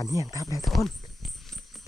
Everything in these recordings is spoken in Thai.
พันเฮียงทับแล้วทุกคน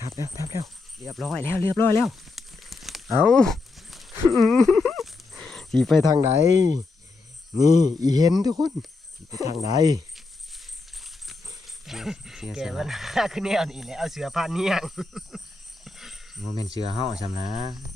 ทับแล้วทับแล้วเรียบร้อยแล้วเรียบร้อยแล้ว เอาสีไปทางไหนนี่อีเห็นทุกคนสิไปทางไหนเสียแกเสียมันหาขึ้นแนวนี่แหละเอาเสือพันเนียงโมเมนเสือเฮาซำนะ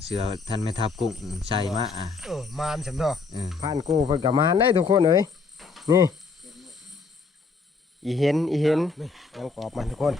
เสือท่านไม่ทับกุ้งใส่มาอะโอ้มามสำดอกเออผ่านกูเพิ่นกับมาได้ทุกคนเอ้ยนี่ อีเห็นอีเห็นยังกรอบมันทุกคน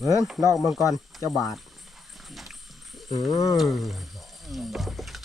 เบิ่งลอกมันก่อนเจ้าบาทอืม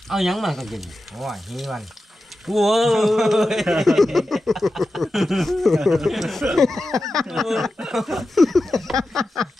เอาหยังมากันกินโอ้ยนี่มันโว้ย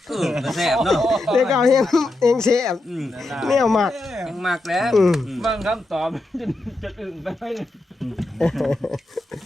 เออมันแซ่บเนาะเด็กเอาเฮงเฮงเสียบอืมแนวมากยังมากแล้วอืมบางคำตอบจนจะอึ่งไปไม่เลย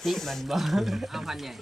ติมันบ่เอาพันใหญ่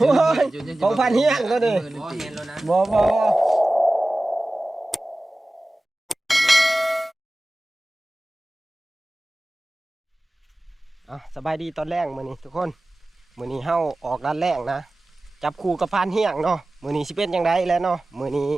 โอ้ยของพันเฮียงก็ดิพอเห็นแล้วนะบ่บ่อะสบายดีตอนแรกมื้อนี้ทุกคนมื้อนี้เฮาออกด้านแรกนะจับคู่กับพานเฮียงเนาะมื้อนี้สิเป็นจังไดแล้วเนาะมื้อนี้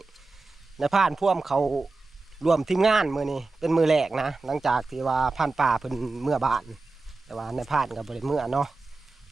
ในพานพ่วมเขารวมทีมงานมื้อนี้เป็นมือแรกนะหลังจากที่ว่าพานป่าเพิ่นเมื่อบ้าน แต่ว่าในพานก็บ่ได้เมื่อเนาะ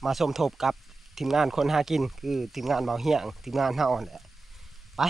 มาสมทบกับทีมงานคนหากิน คือทีมงานเบาเฮียงทีมงานเฮาแหละไป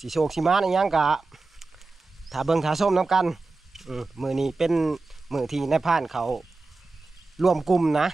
สิโชคสิมาในยังกะถ้าเบิงถ้าส้มน้ำกันมือนี้เป็นมือที่ในพานเขาร่วมกลุ่มนะ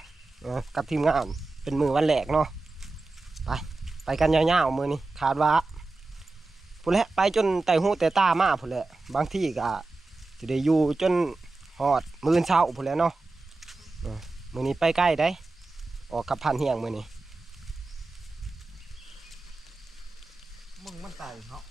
กับทีมงานเป็นมือวันแรกเนาะไปไปกันยาวๆมือนี้คาดว่าผู้นแหละไปจนไต่หูแต่ตามาผู้นแหละบางที่ก็จะได้อยู่จนหอดมือเช้าผู้นแหละเนาะ มือนี้ไปใกล้ได้ ออกกับพันเฮียงมือนี้มึงมันไต่เนาะ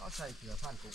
เอาใส่เสือพันกุ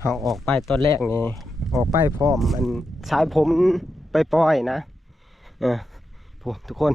เขาออกไปตอนแรกนี่ออกไปพร้อมมันสายผมไปปล่อยนะเออพวกทุกคน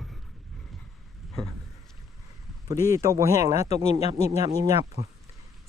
พอดีตกบ่แห้งนะตกยิบยับยิบยับยิบยับ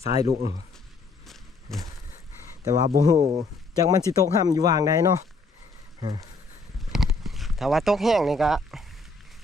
สายลุงแต่ว่าบ่จังมันสิตกห้ำอยู่วางใดเนาะถ้าว่าตกแห้งนี่ก็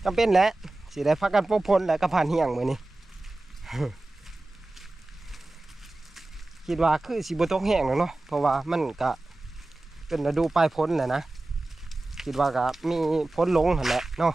จำเป็นแหละสิได้พักกันปกพลแล้วก็ผ่านเฮียงมือนี้คิดว่าคือสิบ่ตกแห้งแล้วเนาะเพราะว่ามันก็เป็นฤดูปลายพ้นแหละนะ คิดว่าก็มีพ้นลงหั่นแหละเนาะ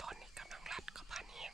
ตอนนี้กำลังรัดกับพันเฮียง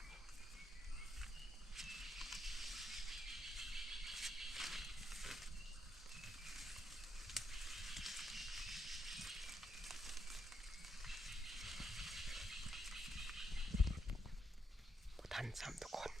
บ่ทัน ซ้ำทุกคน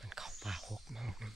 มันเข้าป่าหกโมงหนึ่ง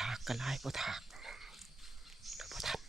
ถากกระไล่บ่ถากเลยบ่ทัน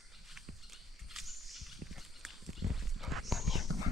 พันเฮียงก็มา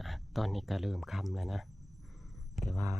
อะตอนนี้ก็เริ่มคำแล้วนะ แต่ว่า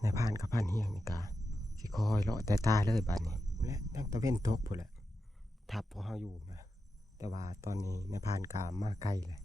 ในพานกับพันเฮียงนี่กาสิคอยเลาะแต่ตาเลยบัดนนี้และตั้งตะเว้นตกพุ่นแหละทับพวกเฮาอยู่นะแต่ว่าตอนนี้ในพานกามาใกล้เลย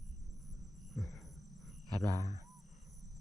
อืมคาดว่า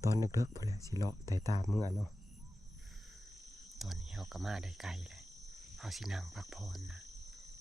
ตอนนึกๆพุ่นแหละสิเลาะแต่ตาเมื่อเนาะตอนนี้เฮาก็มาได้ไกลเลยเฮาสินั่งพักผ่อนะ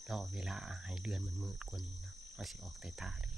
รอเวลาให้เดือนมันมืดกว่านี้เนาะเฮาสิออกแต่ตาเลย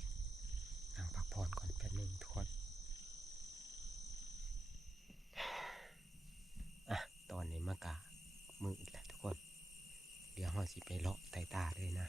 นั่งพักผ่อนก่อนแป๊บหนึงทุกคนอะตอนนี้มากะมืออีกแล้วทุกคน เดี๋ยวเราสิไปเลาะไตตาเลยนะ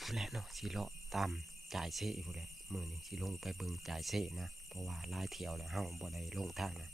ผู้แลเนาะสิเลาะตามจ่ายเซ่ผู้แล มือนี้สิลงไปเบิ่งจ่ายเซ่นะ เพราะว่าลายเที่ยวแล้วเฮาบ่ได้ลงทางนะ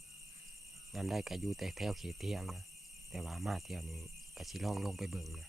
ยามได้ก็อยู่แต่แถวเขตเที่ยงนะ แต่ว่ามาเที่ยวนี้ก็สิลองลงไปเบิ่งนะ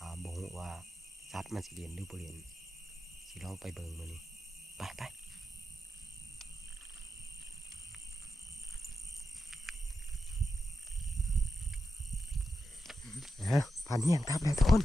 อ่าบ่ฮู้ว่าสัตว์มันสิเรียนหรือบ่เรียนสิลองไปเบิ่งมือนี้ไปไปฮะผ่านเฮียงทับแล้วทุกคน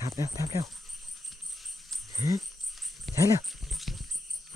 ทับแล้วทับแล้วฮะใช่แล้ว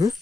ฮะ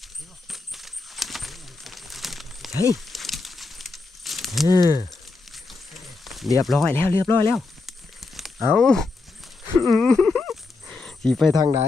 ใช่เอเรียบร้อยแล้ว เรียบร้อยแล้ว เอาสิไปทางไหน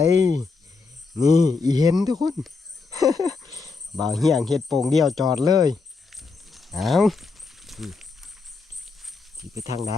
นี่ อีเห็นทุกคน บ่าวเฮียงเฮ็ดโป่งเดียวจอดเลย เอาสิไปทางไหน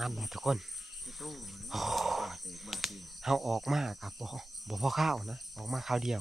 มาแม่ทุกคนเฮาออกมาครับบ่บ่พอข้าวนะ ออกมาข้าวเดียว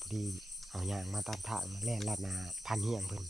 พอดีเอายางมาตามทางมาแล่นลาดนาพันเฮียงเพิ่น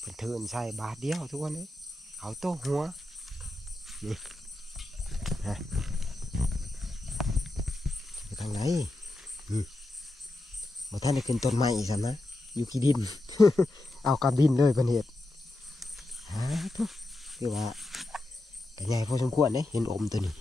เพิ่นเทินใส่บาทเดียวทุกคนเลยเขาโต้หัวนี่ฮะไปทางไหนอืมบ่ท่านได้ขึ้นต้นไม้อีกสันนะอยู่ขี้ดิน เอากับดินเลยเป็นเหตุฮะทุกคือว่า ก็ใหญ่พอสมควรเด้เห็นอมตัวนี้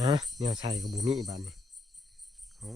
ฮะเนี่ยใส่กับบุมีบานนี่โอ้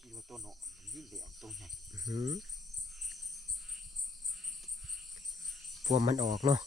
คิดว่าตัวเนาะมันยิ่งเดี่ยวตัวใหญ่อื้อหือพวกมันออกเนาะ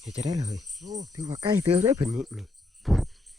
เห็นจะได้เลยโอ้ถือว่าใกล้เตือได้เพิ่นนี่นี่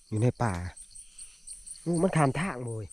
อยู่ในป่าโอ้มันขามทางบ่ย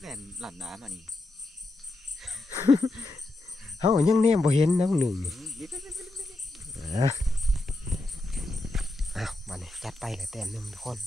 แล่นหลัดน้ำอันนี้ เฮายังแนมบ่เห็นนะพวกหนึ่งอะอ้าวมาเนี่ยจัดไปเลยแต้มหนึ่งทุกคน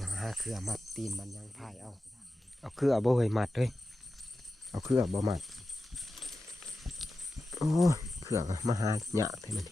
ยังหาเครือมัดตีนมันยังพายเอา เอาเครือบ่เฮยมัดเลยเอาเครือบ่มัดโอ้เครือกมาหาหยาให้มัน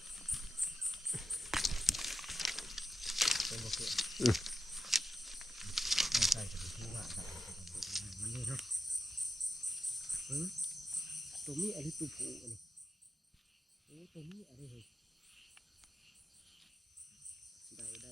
อืม ตัวนี้อะไรตัวผู้อันนี้โอ้ตัวนี้อะไรเฮ้ยได้ได้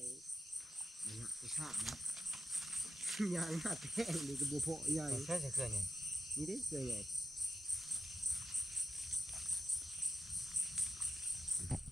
ได้หยาบไปชาบนะยางมาแท่งเลยกับบัวเพาะใหญ่ใช่ใช่เครื่องไงนี่ดิเกลือใหญ่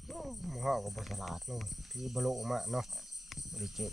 โอ้หมูห่อกับบฉลาดเนาะที่บโลมาเนาะบริเจ็บ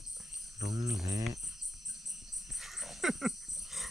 ลงนี่แหละ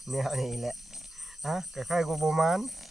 เนี่ยนี่แหละฮะคล้ายๆกับโบมานโอ้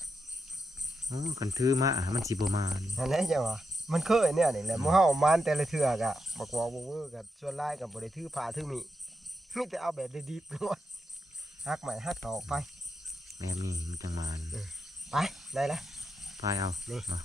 กันถือมาอะมันสิบ่มาณอันนี้จะว่ามันเคยเนี่ยนี่แหละหมูห่อมานแต่ละเทือกอะบอกว่าบเวอร์กับส่วนไล่กับบริทือผ่าทือมีมีแต่เอาแบบดีๆล้วนหักใหม่หักตอกไปแบบนี้มันจังมาณไปได้แล้วพายเอานี่มา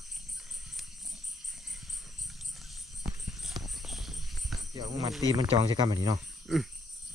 เดี๋ยวมันตีมันจองใช่กันแบบนี้เนาะ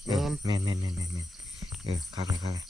แมนแมนแมนแมนแมนแมนเออคักเลยคักเลย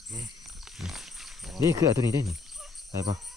นี่คือเอาตัวนี้ได้นี่ใส่ปะโอ้มัน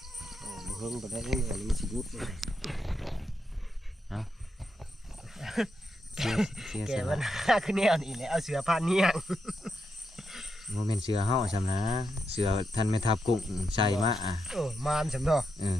เฮิงไปได้เรื่อยมันสิยุบเลยเสียเสียแกเสียมันหาคือแนวนี่แหละเอาเสือผ่านเนี่ยงโมเมนเสือเฮาซำนะเสือท่านไม่ทับกุ้งใส่มาอะโอ้มามสำดอกเออ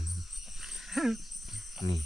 นี่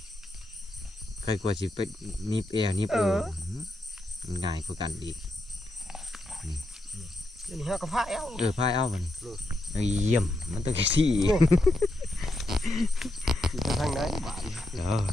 ใครกลัวสิไปนิบเอวนิบเอวง่ายกว่ากันอีกเดี๋ยวนี้เฮาก็พาเอ้าเออพาเอามันเยี่ยมมันต้องแค่ที่ ทางไหนบ้านเออ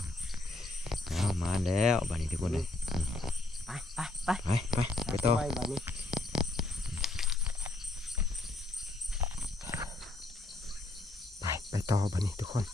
เอามาแล้วบัดนี้ทุกคนเลยไปไปไปไปไปไปต่อไปไปต่อบ้านนี้ทุกคน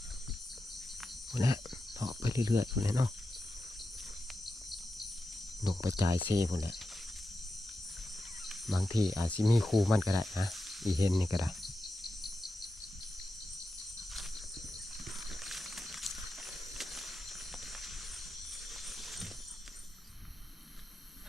หมดแล้เลาะไปเรื่อยๆพุ่นแหล้เนาะลงไปจ่ายเซ่พุ่นแหละบางทีอาจสิมีครูมันก็ได้นะอีเห็นนี่ก็ได้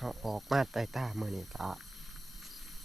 เขาออก มาใต้ตาเมื่อนี้ก็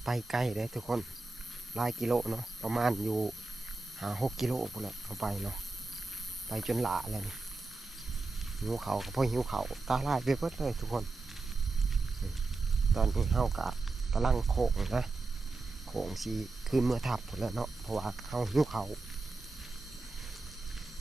ไปไกลเลยทุกคนหลายกิโลเนาะประมาณอยู่หาหกกิโลพุ่นละเอาไปเนาะไปจนหลาแล้วนี่หิวเขาวก็พอหิวเขาตาลายไปเบิดเลยทุกคน ตอนนี้เฮากะกำลังโขงนะโขงสีขึ้นเมื่อทับพุ่นแล้วเนาะเพราะว่าเฮาหิวเขา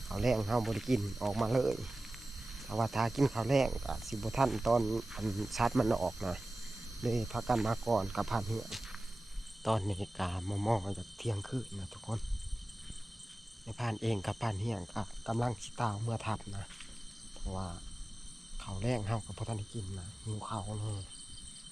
เขาวแรงเฮาบริกินออกมาเลยถ้าว่าทากินข้าวแรงกับสิบท่านตอนอันชัดมันออกนะ เลยพักกันมาก่อนกับพันเหียงตอนนี้กามามองจากเที่ยงคืนนะทุกคนในพานเองกับพานเหียงก็กำลังสิตาวเมื่อทับนะ เพราะว่าเขาแรงเฮากับพท่านกินนะหิวข้าเลย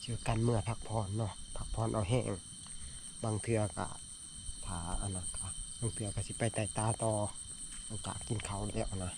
เชื่อกันเมื่อพักผ่อนเนาะพักผ่อนเอาแห้งบางเทือกะถาอันนั้นกะบางเทือก็สิไปไต่ตาต่อหลังจากกินเขาแล้วนะ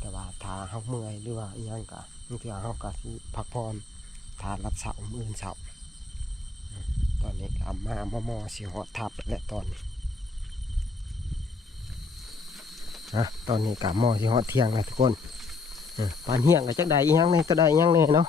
แต่ว่าถ้าเฮาเมื่อยหรือว่าอิหยังก็บางเทื่อเฮาก็สิพักผ่อน ถ้ารับเสามื่นเสาตอนนี้ก็มามอมอสิฮอดทับและตอนนี้นะตอนนี้ก็มอสิฮอดเที่ยงแล้วทุกคนเออปานเฮียงก็จักได้ยังแหน่ก็ได้ยังแหน่เนาะ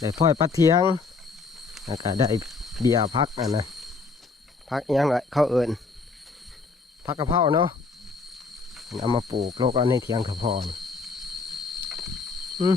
ได้พ่อยปัดเทียงแล้วก็ได้เบียร์พักอันนะพักยังละเขาเอิ้นพักกระเพราเนาะเอามาปลูกโลกเอาในเทียงกระพอนอืม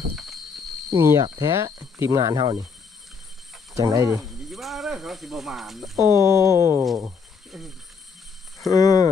เงียบแท้ทีมงานเฮานี่จังไดดิดีว่าเด้อเขาสิบ่มานโอ้เออ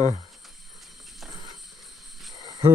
ฮึ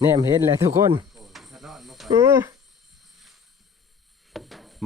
แนมเห็นแล้วทุกคน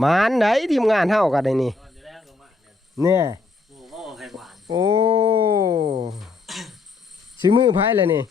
มานไหนทีมงานเฮากันได้นี่เนี่ยโอ้โหไข่หวานโอ้ซื้อมือไพ่เลยนี่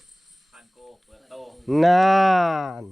นาน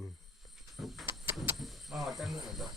มาหอดจังมื้อดอก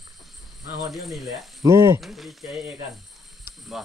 มาคนเดียวนี่แหละนี่ดีใจเอกันบ่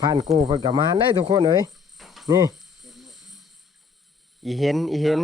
ผ่านกูเพิ่นกับมาได้ทุกคนเอ้ยนี่อีเห็นอีเห็น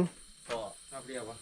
ก็รับเรียวบ่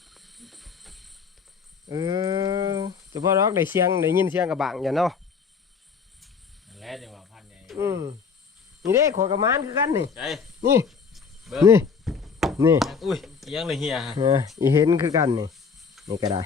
เออจะพอรอกได้เสียงได้ยินเสียงกระบังอย่าเนาะแล้วจังหวะพันใหญ่อืมนี่เด้ขอยกระมานคือกันนี่ใจนี่เบิ้งนี่นี่อุ้ยยังเลยเฮียเอออีเห็นคือกันนี่นี่ก็ได้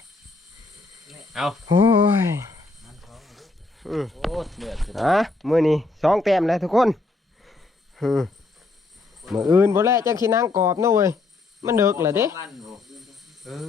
เอาโอ้ยอืมโอ้เหนื่อยสุดอะมื้อนี้สองแต้มแล้วทุกคนอืมมื้ออื่นบ่แล้วจังสินางกรอบเนาะเว้ยมันเดึกแล้วเด้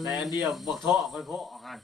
แต่อันเดียวบอกท่อค่อยโพะหัน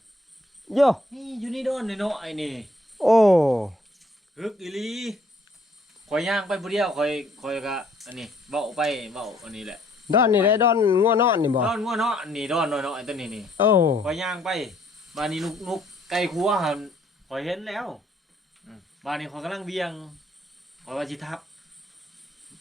โยนี่อยู่นี่โดนเนาะไอ้นี่ โอ้ฮึกอีลีคอยย่างไปผู้เดียวคอยคอยก็อันนี้เบาไปเบาอันนี้แหละดอนนี่ได้ดอนงัวนอนนี่บ่ดอนงัวเนาะอันนี้ดอนน้อยๆอันตัวนี้นี่โอ้คอยย่างไป บ้านนี้นุกนุกไก่คัวหันคอยเห็นแล้วอืม บ้านนี้คอยกำลังเบียงคอยว่าจิทับ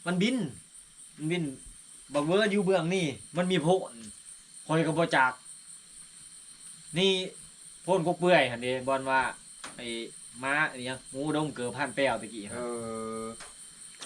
มันบิน มันบินบักเวอร์อยู่เบื้องนี่มันมีโพนคอยกับบจากนี่โพนกกเปื่อยหันเดบอลว่าไอ้ม้าอันนี้ยังงูดงเกือพันแป้วตะกี้เอครับอ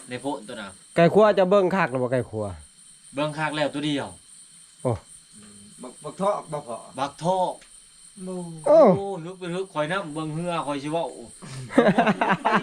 ในโพนตัวน่ะ ไก่ขัวจะเบิ่งคักหรือบ่ไก่ขัว เบื้องข้างแล้วตัวเดียว บักบักทอกบักพอบักทอก โอ้โอ้นึกไปนึกคอยน้ำเบิ่งเหือคอยชิเว่า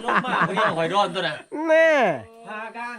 ลงมาเพียงคอยร้อนตัวน่ะแน่พากลาง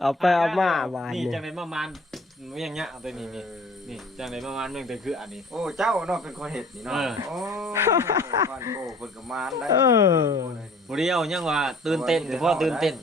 เอาไปเอามาบานนี่นี่จังไดประมาณเมียงเงี้ยเอาตัวนี้นี่นี่จังไดประมาณเมืองแต่คืออันนี้ โอ้เจ้าเนาะเป็นคนเฮ็ดนี่เนาะเออ โอ้บ้านโก้เพิ่นก็มานได้เออผู้เดียวยังว่าตื่นเต้นแต่พอตื่นเต้น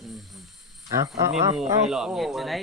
เอาเอามีเอาหมู่เอาไปหลอกเฮ็เฮ็ดดจัจังงไดได๋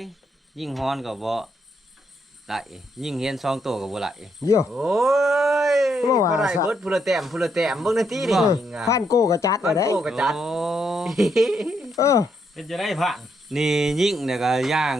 ยิ่งฮ้อนก็บ่ไหลยิ่งเห็นซองโตก็บ่ไหลโย่โอ้ย เมื่อวานบ่ได้เบิดผู้ละแต้มผู้ละแต้มเบิ่งหนาทีนี่เออยิงอะพันโก้กระจัดบ้ามานได้ โก้ก็จัดโอ้เออ เป็นจะได้ผ่านนี่ยิ่งเนี่ยก็ย่าง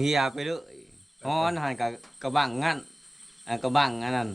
เฮียไปเลยฮ้อนหันก็กระบังงั้นอันกระบังอันนั้น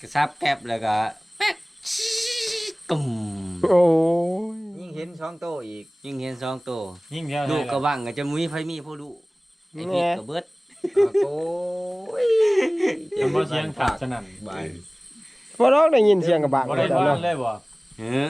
กระซับแก๊บแล้วก็แป๊กตุ่มโอ้ยยิ่งเห็นช่องโตอีกยิ่งเห็นซองโตยิ่งเดียวลูกกระบบังก็จะมีไผมีผู้ลูกไอ้พี่ก็เบิด โอ้ยมันบ่เสียงขาดสนั่นบายพอร้องได้ยินเสียงกระบังบ่ได้แล้วว่าเนาะเลยบ่เออ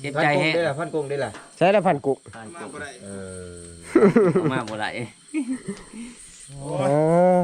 เจ็บพันใจกงแฮะได้ล่ะพันกงได้ล่ะใช้แล้วพันกุเออเอามาบ่ไหลเออ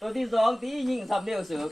ตัวที่สองตียิงสับเดียวเสือก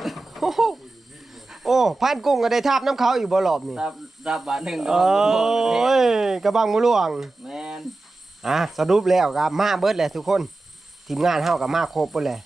โอ้พันกุ้งก็ได้ทับน้ำเขาอยู่บ่รอบนี่สับสับบาทหนึ่งโอ้ยกระบังมือหลวงแมนอะสรุปแล้วกับมาเบิดแหละทุกคน ทีมงานเฮากับมาครบหมดเลย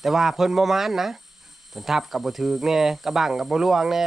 แต่ว่าเพิ่นบ่มานนะเพิ่นทับกับบ่ถึกแน่กระบังกับบ่หลวงแน่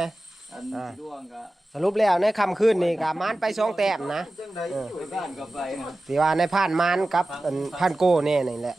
อันอ่าดวงก็สรุปแล้วในค่ำคืนนี่กับมานไปสองแต้มนะจังได๋ไปบ้านก็ไปครับที่ว่าในผ่านมานกับอันพันโก้แน่นี่แหละ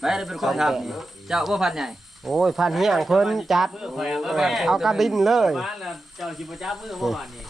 ไปได้เป็นคนทำนี่เจ้าว่าพันใหญ่โอ้ยพันเฮียงเพิ่นจัดมือข่อยเอามาแม่เอากระบินเลยมาแล้วเจ้าสิบ่จับมือเมื่อวานนี้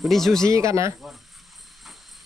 กูดีซูซีกันนะ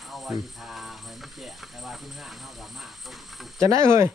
เอาไว้ที่ทาหอยมันแจกแต่ว่าทีมงานเฮาก็มาครบทุก จะได้เฮ้ย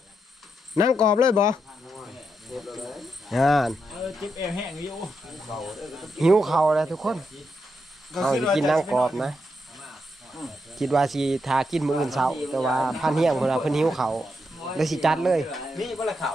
นั่งกรอบเลยบ่ท่านเฮาแหละอ่าเออจิบเอวแห้งอยู่หิวเข่าวแล้วทุกคนเอาสิกินนั่งกรอบนะคิดว่าสิทากินมื้ออื่นเช้าแต่ว่าพันเฮียงเพิ่นว่าเพิ่นหิวเขาวเลยสิจัดเลยนี่บ่ละเขา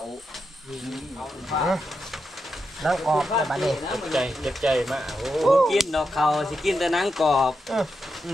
นั่งกรอบในบ้านนี้ใจเจ็บใจมากโอ้บ่กินดอกเขาสิกินแต่หนังกรอบ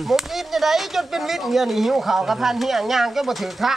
มุกกินจะได้จนเป็นวิทย์เงี้ยนี่หิวข้าวกับพันเฮียย่างก็บ่ถือทะ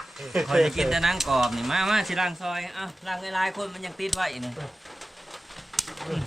คอยจะกินแต่หนังกรอบนี่มามาสิล้างซอยเอ้าล้างหลายๆคนมันยังติดไว้นี่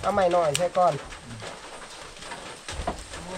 เอาไม่หน่อยใช่ก่อน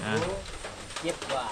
อะเจ็บกว่า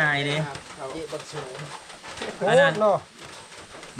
นายเด้เจ็บบักสูงโหอันนั้นดเนาะ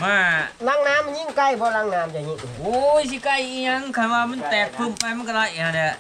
มาล้างน้ำมันยิ่งใกล้บ่ล้างน้ำจะยิ่งโอ้ยสิไก่อีหยังคันว่ามันแตกพึ่มไปมันก็ไรอะเนี่ย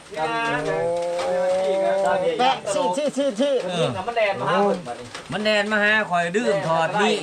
แปะซี่ซี่ซี่ซี่เออมันแดดมาเพิ่นบัดนี้มันแดนมาหาคอยดื้มถอดนี่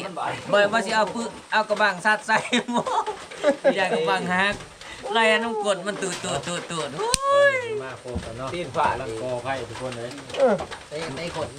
เบิดว่าสิเอาปึเอากระบังซัดใส่หม้อสิได้กระบังฮักไล่น้ำกรดมันตูดตูดตูดตูดโอ้ยมาโคกันเนาะตีนฝ่าแล้วกอไผ่ทุกคนเลยเออ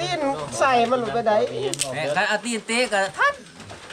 ตีนใส่มันลงไปได้แหม่คันเอาตีนเตะก็ทัด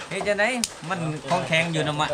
เฮ็ดจังไดมันของแข็งอยู่น้ำมัน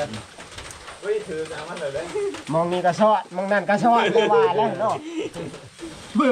เฮ้ยถือสามันเลยเลยมองนี่ก็ชอดมองนั่นก็ชอดไม่ว่าแล้วเนาะบึ้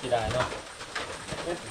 สิได้เนาะ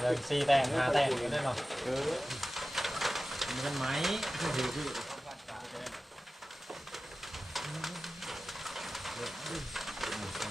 เดินซีแตงหาแตงอยู่นั่นเนาะเออมีกันไหมถือคือ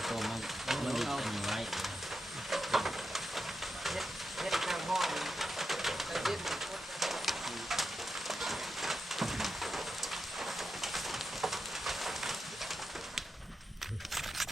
ตัวมันมันดีอันนี้ไว้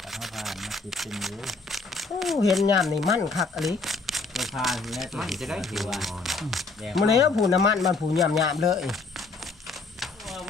ตัดเข้าผ่านมาติดเป็นอยู่ โอ้เห็นยามนี่มันคักอะไรเราผ่าเนี่ยมันจะได้ถือว่ามันเลยผูน้ำมันมันผูยำยำเลย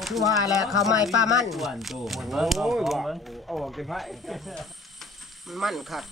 คือว่าแหละเขาไม่ปลามันอ้วนโตโอ้ยว่ะเอาออกไปไพ่มันคัก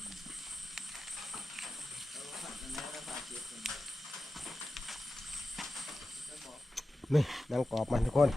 นี่นังกรอบมันทุกคน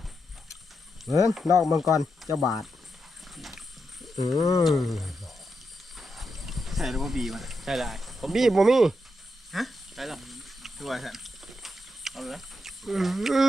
เบิ้งนอกเบิ่งก่อนเจ้าบาทอืม ใส่ลูกบีมันใช่ได้ผมบีบบ่มีใช่หรอด้วยสันเอาเลยอื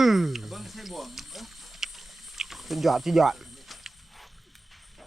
มเบิ้งใส่บ่วงสุดยอดสุดยอด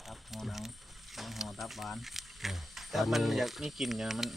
ตับห่อหนังหนังห่อตับหวานแต่มันอยากมีกลิ่นอย่างมัน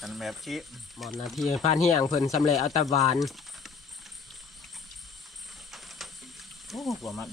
กันแบบชี้หมดนาทีพานเฮียงเพิ่นสำเร็จเอาแตะบานโอ้กว่ามัน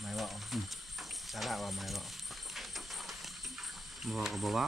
ไม่ว่าสาระว่าไม่ว่า บอกบอกว่า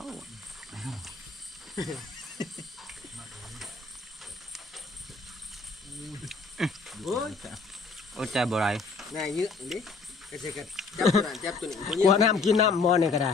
โอ้ใจบ่ไรแม่ยืดดิกระเจกันจับตัวนั้นจับตัวนี้กลัวน้ำกินน้ำหมอนี่ก็ได้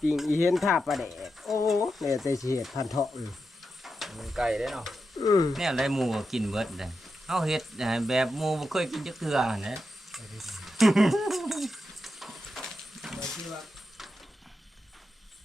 ปิงอีเห็นท่าประแดกโอ้เนี่ยแต่สิเฮ็ดพันเถาะอืมไก่ได้เนาะอืมเนี่ยได้หมูก็กินเบิดเลย เอาเฮ็ดให้แบบหมูบ่เคยกินจักเทื่อนะ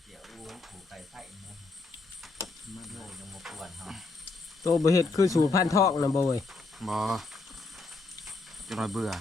เดี๋ยวอูผูไก่ไผ่นะมันโง่ยังบ่ปวดเฮาโตบ่เฮ็ดคือสู่พันเถาะนำบ่เว้ยบอจะน้อยเบื่อ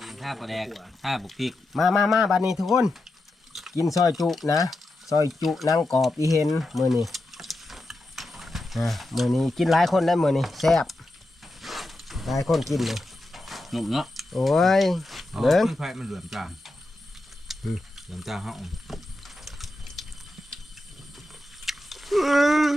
กินข้าวปลาแดกข้าวบุกพริก มามามาบัดนี้ทุกคน กินซอยจุนะ ซอยจุนางกรอบอีเห็นมื้อนี้อ่ามื้อนี้กินหลายคนได้มื้อนี้แซ่บหลายคนกินนี่หนุ่มเนาะโอ้ยเบิ่งไพ่มันเหลื่อมจ้าอืมเหลื่อมจ้าเฮาอืม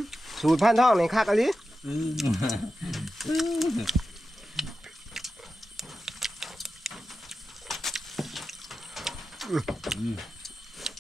สูตรพันทองนี่คักอะลิอืม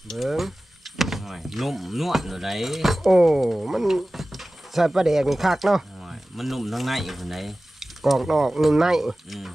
เบิ่ง หน่อยนุ่มนวดอยู่ไหนโอ้ มันใส่ปลาแดกนี่คักเนาะหน่อยมันนุ่มทั้งในอยู่ไหนกรอกนอกนุ่มใน อืม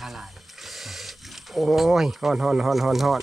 คาลายโอ้ยฮ้อนฮ้อนฮ้อนฮ้อนฮ้อน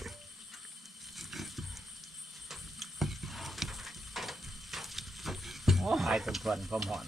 ตายเป็นส่วนความหอน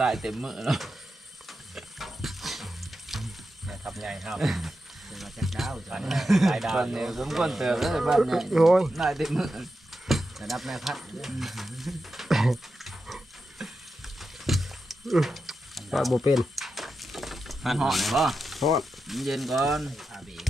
ได้เต็มมือแล้วเนี่ยทับใหญ่ครับ มาจากดาวอันนี้ตายดาวบ้านเนี่ยผมคนเติมแล้วบ้านเนี่ยโอ้ยได้เต็มมือระดับแม่พัดว่าบ่เป็นหันหอนบ่ฮ้อเย็นก่อนพาเบรก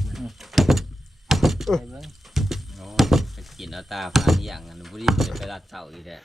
โอ้ไปกินเอาตาพานอย่างนั้นบุรีจะไปรัดเต่าอีกแหละ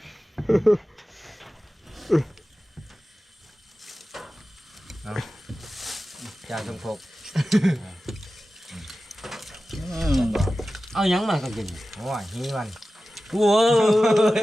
จากสมภพเอาหยังมากันกินโอ้ยนี่มันโว้ย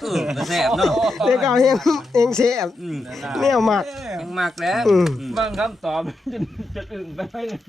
เออมันแซ่บเนาะเด็กเอาเฮงเฮงเสียบอืมแนวมากยังมากแล้วอืมบางคำตอบจนจะอึ้งไปเลย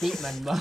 ติมันบ่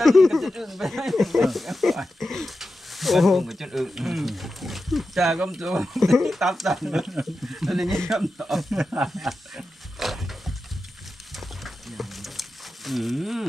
ตั้งกันจะอึ้งไปเลย โหมันจนอึจากคำตอบตับสั่นอันนี้คำตอบอืม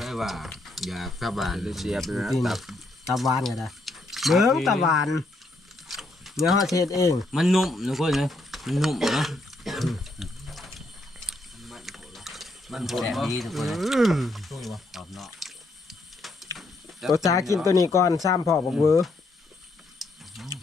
ได้ว่า อยากกลับบ้านเสียบเลยนะตับตะวานก็ได้เมืองตะวานเนื้อฮอดเทศเอง มันนุ่มทุกคนเลยมันนุ่มนะมันแสบดีทุกคนเลยอืมขอบเนาะ ตัวจ้ากินตัวนี้ก่อนซ้ำพอบอกเวอร์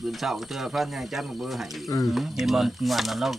บืนเช้าเจอพันใหญ่จันมาเบอร์ให้อืมเห็นบอลงานนั้นเรา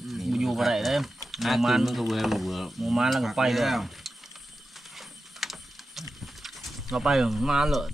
อยู่บ่ได้เลยหหามูกิมันนมันก็เบื่อมาเบื่อหมูมันแล้วก็ไปเลยเราไปมาเลย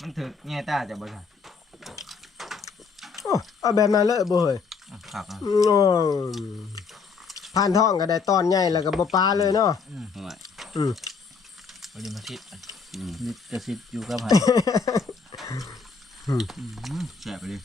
มันถึกแง่ตาจะบ่ใช่โอ้เอาแบบนั้นเลยบ่เฮ้ยครับอืมผ่านท้องก็ได้ตอนใหญ่แล้วก็บ่ปลาเลยเนาะห่วยไปดิมาทิศอืม นิดกระซิบอยู่กับไผแซ่บไปดิ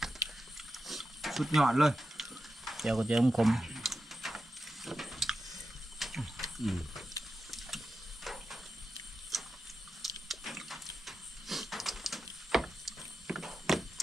สุดยอดเลยเจียวก็เจียวคมอืม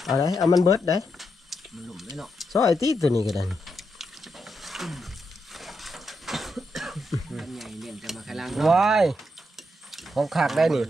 เอาได้เอามันเบิดได้มันหลุมเลยเนาะซอยตีตัวนี้ก็ได้มันใหญ่เลี้ยงแต่มาแค่ล่างว้าย ของขากได้นี่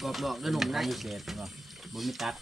กรอบดอกด้วยหนุ่มได้พิเศษเนาะบ่มีตัด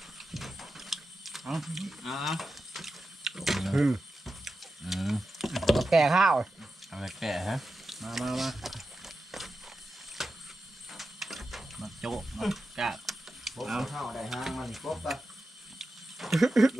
อ่าอืมอืมเอาแก่ข้าวเอาไปแก่ฮะมามามามาโจะมากราบเอาเข้าได้ห้างมันครบปะ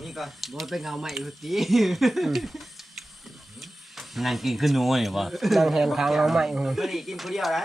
นี่ก็โดยไปเงาใหม่เมื่อกี้ นั่งกินขึ้นนัวนี่บ่จังแหนค้างเราใหม่อืมไม่ได้กินคนเดียวนะ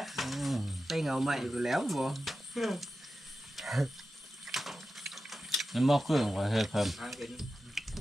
ไปเงาใหม่อยู่แล้วบ่มันบ่เครื่องว่าเฮ้ยเพิ่ม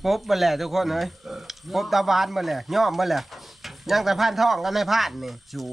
ครบมาแหละทุกคนเฮ้ยครบตะวานมาแหละย่อมมาแหละยังแต่ผ่านท้องกันไม่ผ่านนี่ชู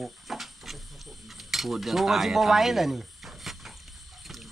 พูดเรื่องชูก็ตายสิบ่ไหว้เลยนี่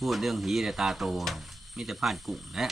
พูดเรื่องหีแต่ตาโตมีแต่ผ่านกุ้งนะ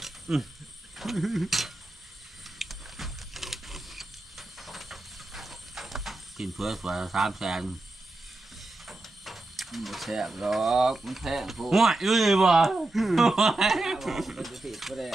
กินเพื่อสวยสามแสนแซ่บหรอกมันแพงพวกห่วยอยู่เลยบ่มันจะผิดก็ได้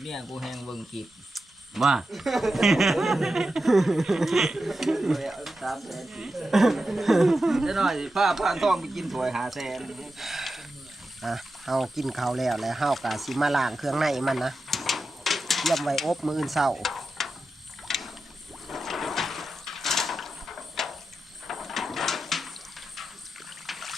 เมียกูแหงเบิ่งคลิปว่าสามแสนจะหน่อยสิผ้าผ่านทองไปกินถวยหาแสน อะเฮากินข้าวแล้วแล้วเฮากะสิมาล้างเครื่องในมันนะ เตรียมไว้อบมืออื่นเช้าส่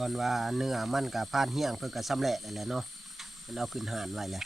วนว่าเนื้อมันกับพานเฮี้ยงเพื่อกับสำเร็จเลยแหละเนาะมันเอาขึ้นห่านไว้แหละ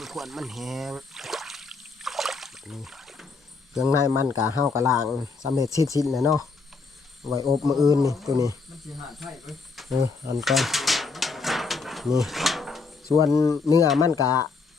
มันควรมันแห้งนี่ เครื่องในมันกะเฮากะล่างสำเร็จชิ้นๆเลยเนาะไว้อบมืออื่นนี่ตัวนี้เอออันก่อนนี่ ส่วนเนื้อมันกะ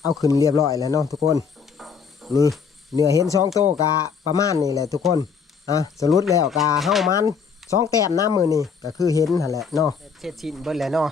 เอาขึ้นเรียบร้อยแล้วเนาะทุกคนนี่เนื้อเห็นสองโตกะประมาณนี้แหละทุกคนอะสรุปแล้วกะเฮามันสองแต้มน้ำมือนี่ก็คือเห็นหั่นแหละเนาะเสร็จชิ้นเบิดแล้วเนาะ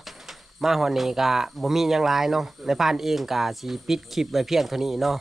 มาฮอนนี้กะบ่มียังหลายเนาะในพานเองกะสิปิดคลิปไว้เพียงเท่านี้เนาะ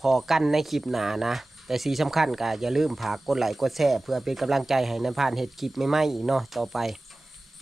พอกันในคลิปหนานะ แต่สีสำคัญก็อย่าลืมผากกดไลค์กดแชร์เพื่อเป็นกำลังใจให้ในพานเห็ดคลิปใหม่ๆอีกเนาะต่อไป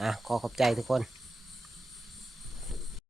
อะขอขอบใจทุกคน